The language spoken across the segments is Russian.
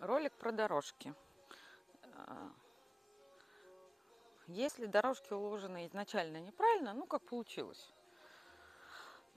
Ролик про дорожки. А, Если дорожки уложены изначально неправильно, ну как получилось,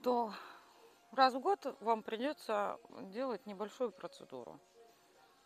то раз в год вам придется делать небольшую процедуру.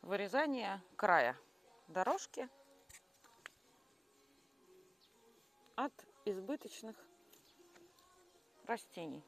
Вырезание края дорожки от избыточных растений.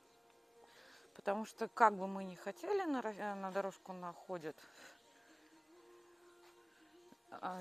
Потому что как бы мы ни хотели, на, на дорожку находят а,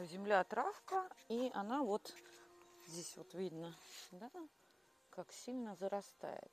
земля, травка, и она вот здесь вот видно, да, как сильно зарастает.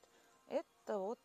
Это вот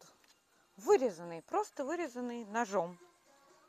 вырезанный, просто вырезанный ножом.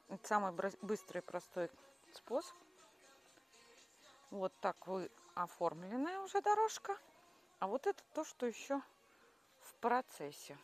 Это самый быстрый простой способ. Вот так вы оформленная уже дорожка. А вот это то, что еще в процессе.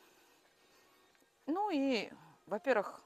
Ну и, во-первых,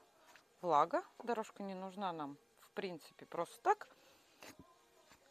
влага. Дорожка не нужна нам, в принципе, просто так.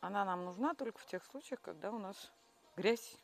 Она нам нужна только в тех случаях, когда у нас грязь,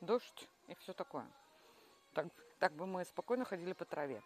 дождь и все такое. Так, так бы мы спокойно ходили по траве.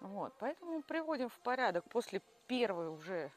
Вот, поэтому приводим в порядок после первой уже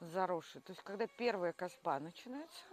заросшей. То есть, когда первая косьба начинается,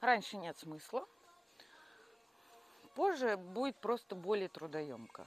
раньше нет смысла. Позже будет просто более трудоемко.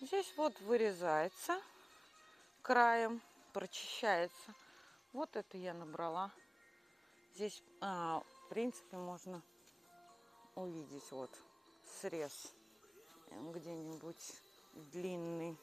Здесь вот вырезается краем, прочищается. Вот это я набрала. Здесь, а, в принципе, можно увидеть вот срез э, где-нибудь длинный.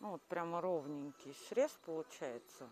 Ну, вот прямо ровненький срез получается.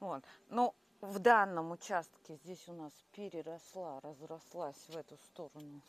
Вот. Но в данном участке здесь у нас переросла, разрослась в эту сторону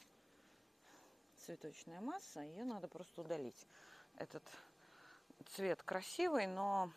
цветочная масса. Ее надо просто удалить. Этот цвет красивый, но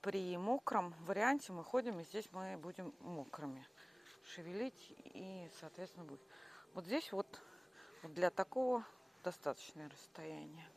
при мокром варианте мы ходим, и здесь мы будем мокрыми шевелить, и, соответственно, будет. Вот здесь вот, для такого достаточное расстояние.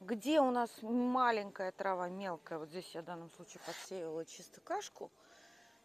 Где у нас маленькая трава, мелкая, вот здесь я в данном случае подсеивала чисто кашку,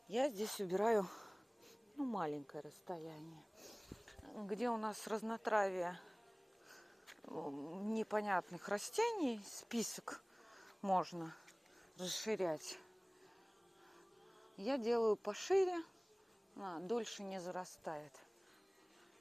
я здесь убираю ну, маленькое расстояние. Где у нас разнотравие непонятных растений, список можно расширять. Я делаю пошире, а, дольше не зарастает.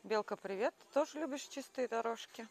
Белка, привет. Ты тоже любишь чистые дорожки?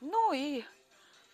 Ну и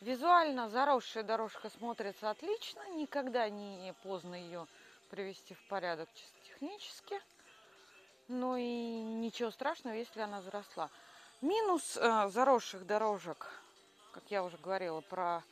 визуально заросшая дорожка смотрится отлично. Никогда не поздно ее привести в порядок чисто технически. Ну и ничего страшного, если она заросла. Минус э, заросших дорожек, как я уже говорила про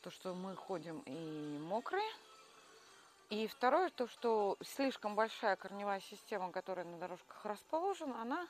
то, что мы ходим и мокрые. И второе, то, что слишком большая корневая система, которая на дорожках расположена, она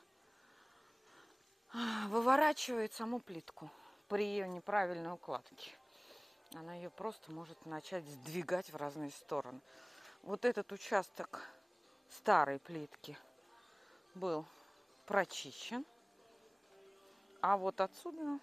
а, выворачивает саму плитку при ее неправильной укладке. Она ее просто может начать сдвигать в разные стороны. Вот этот участок старой плитки был прочищен. А вот отсюда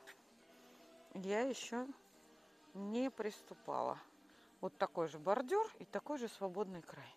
я еще не приступала. Вот такой же бордюр и такой же свободный край.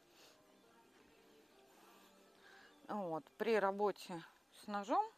Вот. При работе с ножом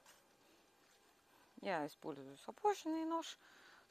я использую сапожный нож,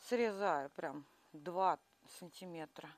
срезаю прям 2 сантиметра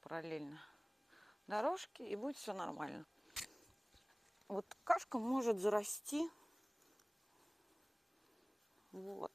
параллельно дорожки и будет все нормально. Вот кашка может зарасти вот.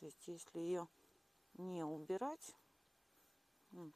То есть если ее не убирать, вот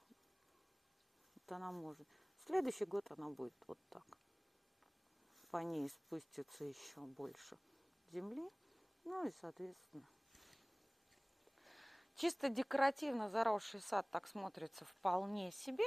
она может. Следующий год она будет вот так. По ней спустится еще больше земли. Ну и соответственно. Чисто декоративно заросший сад так смотрится вполне себе.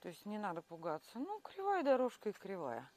То есть не надо пугаться. Ну, кривая дорожка и кривая.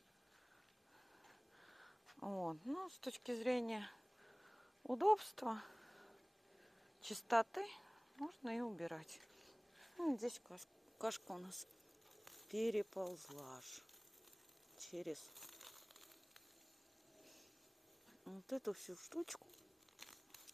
Вот. Ну, с точки зрения удобства, чистоты, можно и убирать. Ну, здесь каш- кашка у нас переползла аж через вот эту всю штучку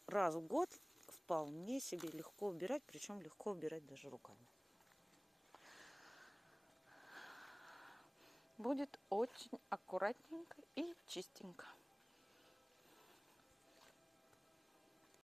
раз в год вполне себе легко убирать, причем легко убирать даже руками. Будет очень аккуратненько и чистенько.